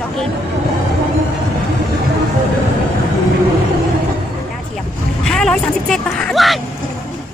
จ็อกกิ้งย่าเทียม 537 บาท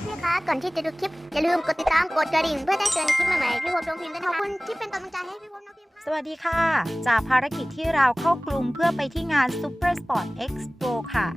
พี่คะก่อนที่จะดูคลิป อย่าลืมกดติดตามกดกระดิ่งเพื่อแจ้งเตือนคลิปใหม่ๆพี่พบน้องพิมพ์ด้วยนะคะขอบคุณที่เป็นกำลังใจให้พี่พบน้องพิมพ์ค่ะสวัสดีค่ะ จากภารกิจที่เราเข้ากรุงเพื่อไปที่งาน Super Sport Expo ค่ะ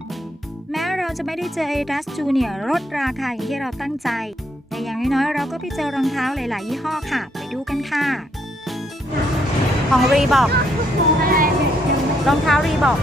แม้เราจะไม่ได้เจอ Adidas Junior ลดราคาอย่างที่เราตั้งใจ แต่อย่างน้อยๆ เราก็ไปเจอรองเท้าหลาย ๆ ยี่ห้อค่ะ ไปดูกันค่ะ ของรีบอกรองเท้ารีบอก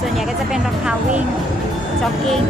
ส่วนใหญ่ก็จะเป็นรองเท้าวิ่งจ็อกกิ้ง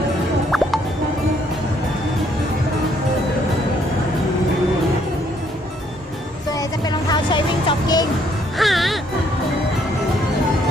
ส่วนใหญ่จะเป็นรองเท้าใช้วิ่งจ็อกกิ้ง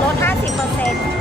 ลด50เปอร์เซ็นต์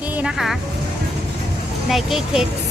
กี้นะคะ n i กี้ Kids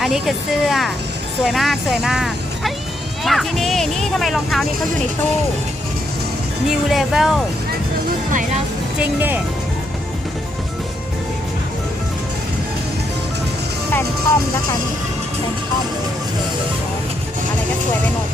อันนี้คือเสื้อสวยมากสวยมาก มาที่นี่ นี่ทำไมรองเท้านี้เขาอยู่ในตู้ New Level ลูกใหม่เราจริงดิแฟนทอมนะคะนี่แฟนทอมอะไรก็สวยไปหมด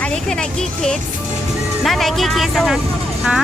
อันนี้คือ Nike Kids นั่น Nike Kids นะฮะ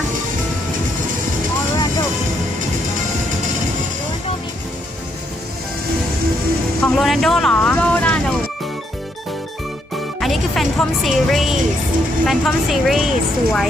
นัลโดเหรอโรนัลโดอันนี้คือ Phantom Series Phantom Series สวย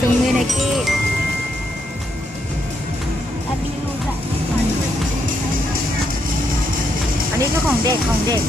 ถุงมือ Nike อันนี้รู้จักอันนี้คือของเด็กของเด็ก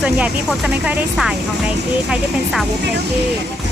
ส่วนใหญ่พี่พบจะไม่ค่อยได้ใส่ของ Nike ใครที่เป็นสาวก Nike โ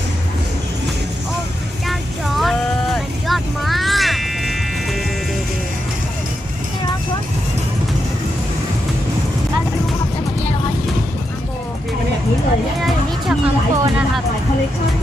อัมโบนะครับ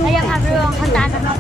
แล้วยังทำเรื่องข้างใต้นะครับ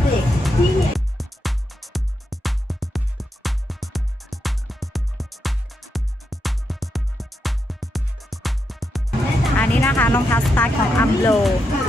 อันนี้นะคะรองเท้าสตาร์ทของอัมโล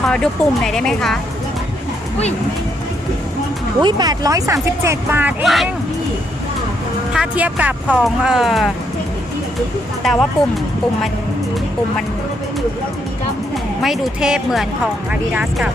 ขอดูปุ่มหน่อยได้ไหมคะ อุ้ยอุ้ย837 บาทเอง ถ้าเทียบกับของเออแต่ว่าปุ่มปุ่มมัน ปุ่มมันไม่ดูเทพเหมือนของ Adidas กับ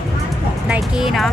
Nike เนาะ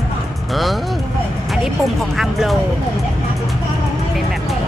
อันนี้ปุ่มของ a m b l o เป็นแบบนี้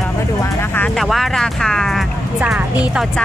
เราก็ดูเอานะคะ แต่ว่าราคาจะดีต่อใจ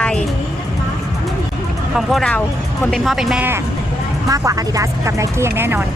ของพวกเราคนเป็นพ่อเป็นแม่ มากกว่า Adidas กับ Nike อย่างแน่นอน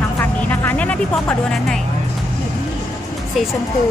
ทางฝั่งนี้นะคะเนี่ยนะพี่พกขอดูนนั้นหน่อยสีชมพู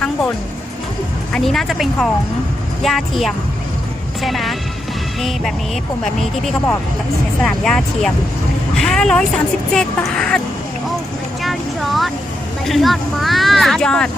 ข้างบน อันนี้น่าจะเป็นของย่าเทียม ใช่ไหมนี่แบบนี้ปุ่มแบบนี้ที่พี่เขาบอกสนามย่าเทียม 537 บาท โอ้พระเจ้าจอร์ดมันยอดมากสุดยอด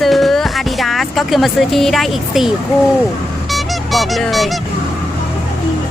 ซื้อ Adidas ก็คือมาซื้อที่นี่ได้อีก 4 คู่ บอกเลย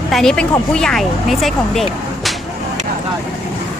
แต่อันนี้เป็นของผู้ใหญ่ไม่ใช่ของเด็ก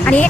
อันนี้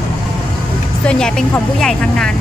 ส่วนใหญ่เป็นของผู้ใหญ่ทั้งนั้น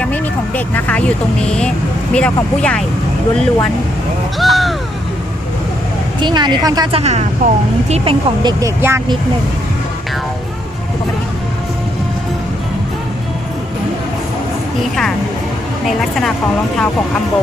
ยังไม่มีของเด็กนะคะ อยู่ตรงนี้มีแต่ของผู้ใหญ่ล้วนๆที่งานนี้ค่อนข้างจะหาของที่เป็นของเด็กๆยากนิดนึงนี่ค่ะ ในลักษณะของรองเท้าของอัมโบ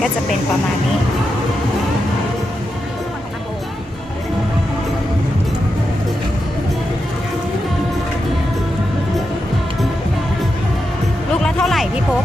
ก็จะเป็นประมาณนี้ พี่พบ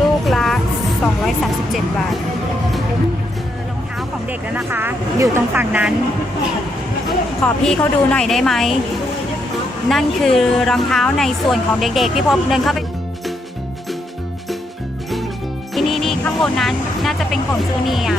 ลูกละ 237 บาทเออรองเท้าของเด็กแล้วนะคะ อยู่ตรงฝั่งนั้น ขอพี่เขาดูหน่อยได้ไหม นั่นคือรองเท้าในส่วนของเด็กๆ พี่พบเดินเข้าไป ที่นี่นี่ข้างบนนั้นน่าจะเป็นของจูเนีย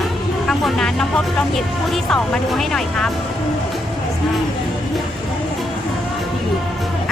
ข้างบนนั้นน้องพบลองหยิบคู่ที่สองมาดูให้หน่อยครับใช่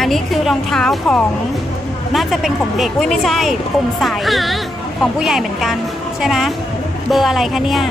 อันอันนี้คือรองเท้าของน่าจะเป็นของเด็ก อุ้ยไม่ใช่ปุ่มใสของผู้ใหญ่เหมือนกัน ใช่ไหมเบอร์อะไรคะเนี่ย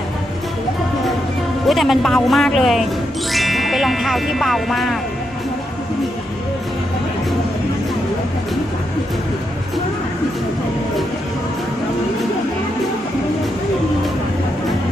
อุ้ยแต่มันเบามากเลย เป็นรองเท้าที่เบามาก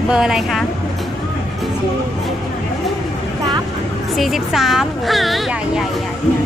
เบอร์อะไรคะครับ43โอ้ยใหญ่ใหญ่ใหญ่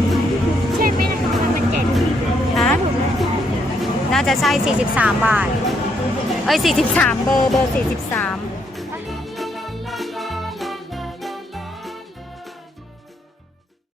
น่าจะใช่ 43 บาท เอ้ย 43 เบอร์ เบอร์ 43